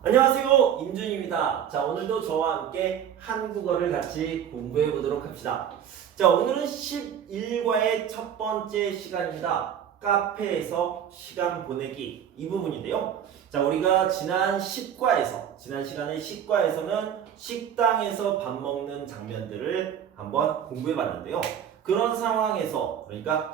안녕하세요. 임준입니다. 자 오늘도 저와 함께 한국어를 같이 공부해 보도록 합시다. 자 오늘은 11과의 첫 번째 시간입니다. 카페에서 시간 보내기 이 부분인데요. 자 우리가 지난 10과에서 지난 시간에 10과에서는 식당에서 밥 먹는 장면들을 한번 공부해 봤는데요. 그런 상황에서 그러니까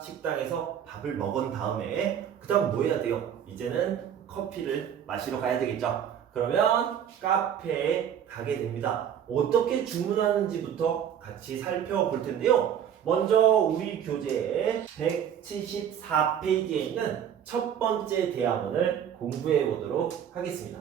식당에서 밥을 먹은 다음에 그 다음 뭐 해야 돼요? 이제는 커피를 마시러 가야 되겠죠 그러면 카페에 가게 됩니다. 어떻게 주문하는지부터 같이 살펴볼 텐데요. 먼저 우리 교재의 174페이지에 있는 첫 번째 대화문을 공부해 보도록 하겠습니다.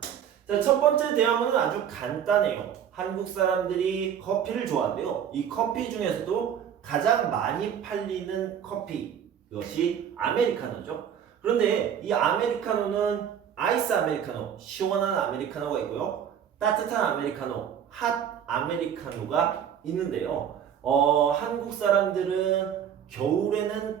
자, 첫 번째 대화문은 아주 간단해요. 한국 사람들이 커피를 좋아하는데요. 이 커피 중에서도 가장 많이 팔리는 커피, 이것이 아메리카노죠. 그런데 이 아메리카노는 아이스 아메리카노, 시원한 아메리카노가 있고요. 따뜻한 아메리카노, 핫 아메리카노가 있는데요. 어, 한국 사람들은 겨울에는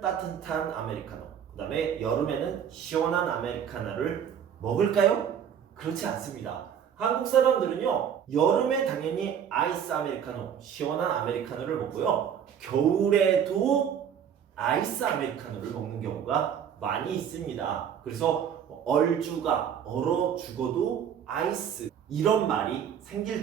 따뜻한 아메리카노, 그 다음에 여름에는 시원한 아메리카노를 먹을까요? 그렇지 않습니다. 한국 사람들은요, 여름에 당연히 아이스 아메리카노, 시원한 아메리카노를 먹고요. 겨울에도 아이스 아메리카노를 먹는 경우가 많이 있습니다. 그래서 얼주가 얼어 죽어도 아이스 이런 말이 생길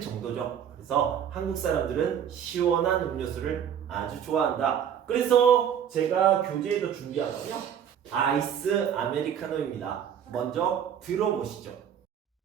정도죠. 그래서 한국 사람들은 시원한 음료수를 아주 좋아한다. 그래서 제가 교재에도 준비한 거요 아이스 아메리카노입니다. 먼저 들어보시죠.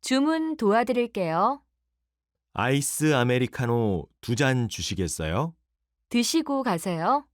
주문 도와드릴게요. 아이스 아메리카노 두 잔 주시겠어요? 드시고 가세요.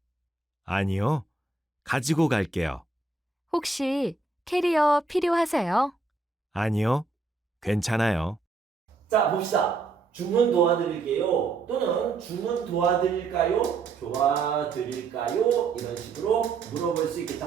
아니요. 가지고 갈게요. 혹시 캐리어 필요하세요? 아니요. 괜찮아요. 자 봅시다. 주문 도와드릴게요. 또는 주문 도와드릴까요? 도와드릴까요? 이런 식으로 물어볼 수 있겠죠.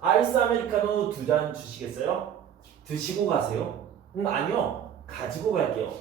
아이스 아메리카노 두 잔 주시겠어요? 드시고 가세요? 음 아니요. 가지고 갈게요.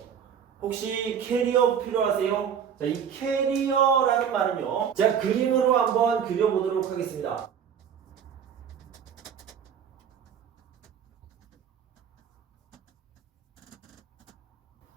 혹시 캐리어 필요하세요? 자, 이 캐리어라는 말은요. 제가 그림으로 한번 그려보도록 하겠습니다.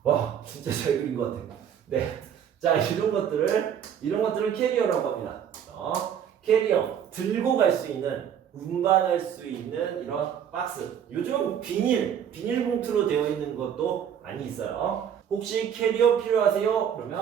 와, 진짜 잘 그린 것 같아요. 네. 자, 이런 것들을, 이런 것들을 캐리어라고 합니다. 어, 캐리어. 들고 갈 수 있는, 운반할 수 있는 이런 박스. 요즘 비닐, 비닐봉투로 되어 있는 것도 많이 있어요. 혹시 캐리어 필요하세요? 그러면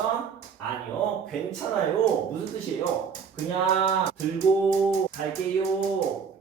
아니요. 괜찮아요. 무슨 뜻이에요? 그냥 들고 갈게요.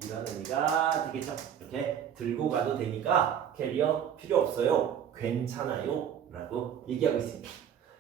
이런 의미가 되겠죠. 이렇게 들고 가도 되니까 캐리어 필요 없어요. 괜찮아요. 라고 얘기하고 있습니다.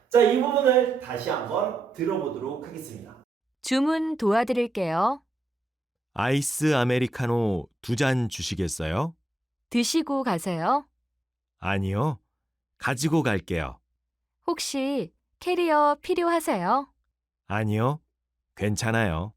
자, 이 부분을 다시 한번 들어보도록 하겠습니다. 주문 도와드릴게요. 아이스 아메리카노 두 잔 주시겠어요? 드시고 가세요. 아니요. 가지고 갈게요. 혹시 캐리어 필요하세요? 아니요. 괜찮아요.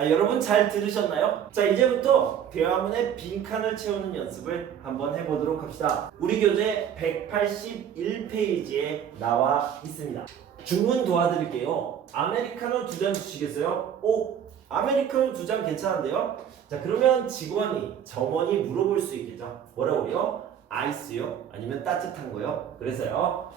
아, 여러분 잘 들으셨나요? 자, 이제부터 대화문의 빈칸을 채우는 연습을 한번 해보도록 합시다. 우리 교재 181페이지에 나와 있습니다. 주문 도와드릴게요. 아메리카노 두 잔 주시겠어요? 오, 아메리카노 두 잔 괜찮은데요? 자, 그러면 직원이, 점원이 물어볼 수 있겠죠? 뭐라고요? 아이스요? 아니면 따뜻한 거요? 그래서요,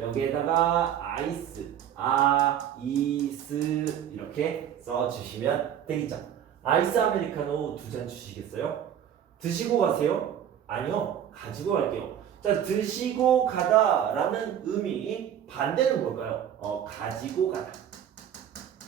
여기에다가 아이스, 아이스 이렇게 써주시면 되겠죠? 아이스 아메리카노 두 잔 주시겠어요? 드시고 가세요? 아니요, 가지고 갈게요. 자, 드시고 가다 라는 의미 반대는 뭘까요? 어, 가지고 가다.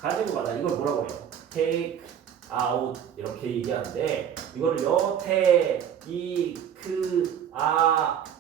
가지고 가다. 이걸 뭐라고 해요? take out 이렇게 얘기하는데 이거를요 take out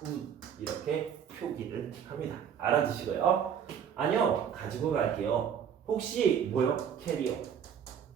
이렇게 표기를 합니다. 알아두시고요. 아니요, 가지고 갈게요. 혹시 뭐요? 캐리어.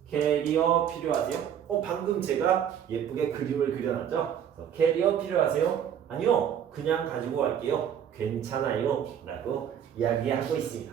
캐리어 필요하세요? 어, 방금 제가 예쁘게 그림을 그려놨죠? 캐리어 필요하세요? 아니요, 그냥 가지고 갈게요. 괜찮아요. 라고 이야기하고 있습니다.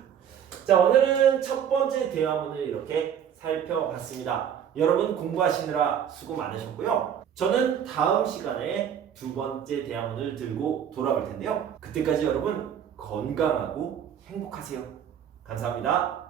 자, 오늘은 첫 번째 대화문을 이렇게 살펴봤습니다. 여러분 공부하시느라 수고 많으셨고요. 저는 다음 시간에 두 번째 대화문을 들고 돌아올 텐데요. 그때까지 여러분 건강하고 행복하세요. 감사합니다.